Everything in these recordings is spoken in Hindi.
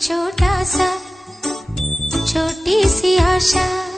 छोटा सा छोटी सी आशा।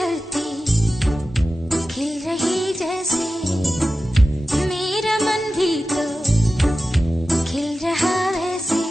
धरती खिल रही जैसे। मेरा मन भी तो खिल रहा वैसे।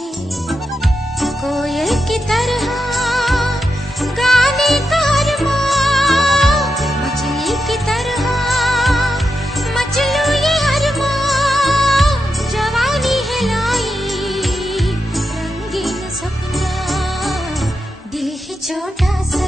कोयल की तरह गाने का तरह रंगीन सपना, दिल है छोटा सा।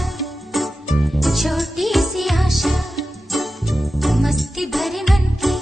छोटी सी आशा, मस्ती मन की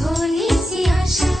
भोली सी आशा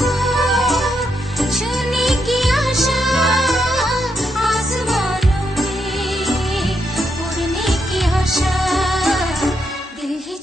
को की आशा, आसमानों की आशा।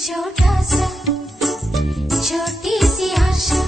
छोटा सा, छोटी सी आशा,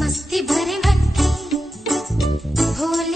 मस्ती मन की भोली